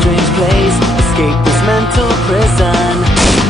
strange place. Escape this mental prison.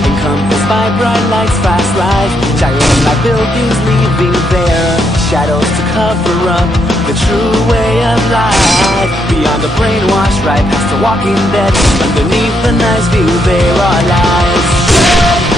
Encompassed by bright lights, fast life. Gyrating like buildings leaving their shadows to cover up The true way of life. Beyond the brainwash, right past the walking dead. Underneath the nice view, there are lies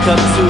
wake to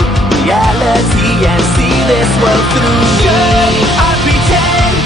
reality and see this world through me. Should I pretend?